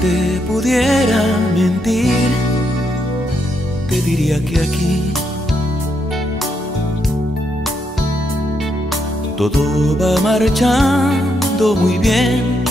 te pudiera mentir, te diría que aquí todo va marchando muy bien,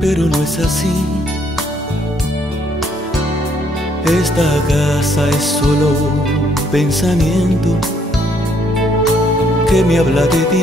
pero no es así. Esta casa es solo un pensamiento que me habla de ti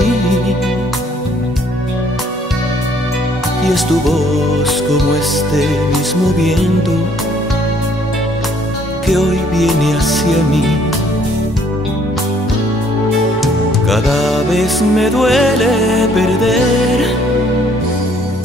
es tu voz como este mismo viento que hoy viene hacia mí. Cada vez me duele perder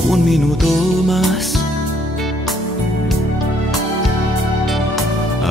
un minuto más.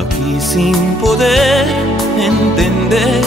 Aquí sin poder entender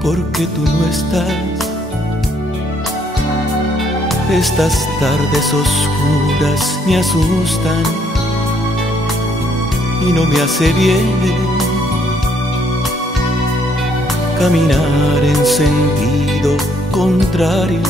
por qué tú no estás. Estas tardes oscuras me asustan y no me hace bien caminar en sentido contrario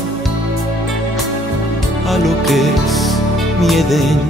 a lo que es mi Edén.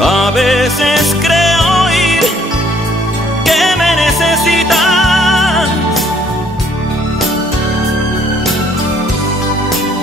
A veces creo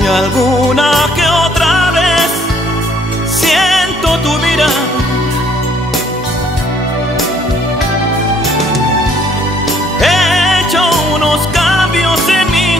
alguna que otra vez siento tu mirada. He hecho unos cambios en mí,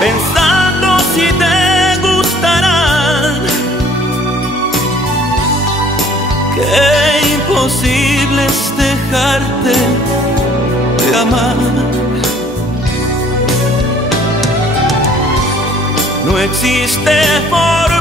pensando si te gustarán. Qué imposible es dejarte de amar. No existe fórmula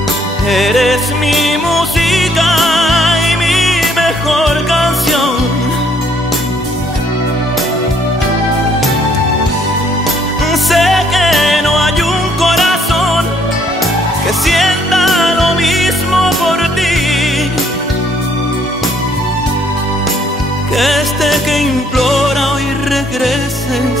este que implora hoy regreses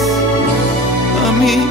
a mí.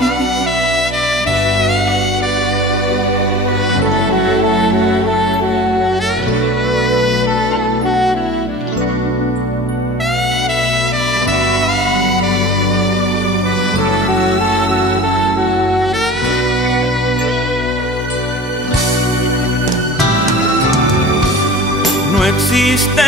No existe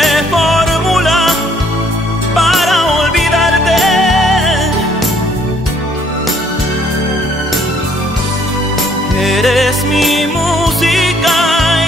eres mi música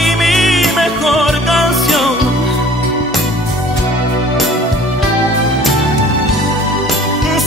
y mi mejor canción.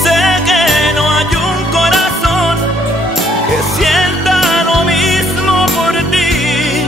Sé que no hay un corazón que sienta lo mismo por ti.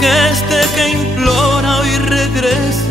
Que este que implora hoy regresa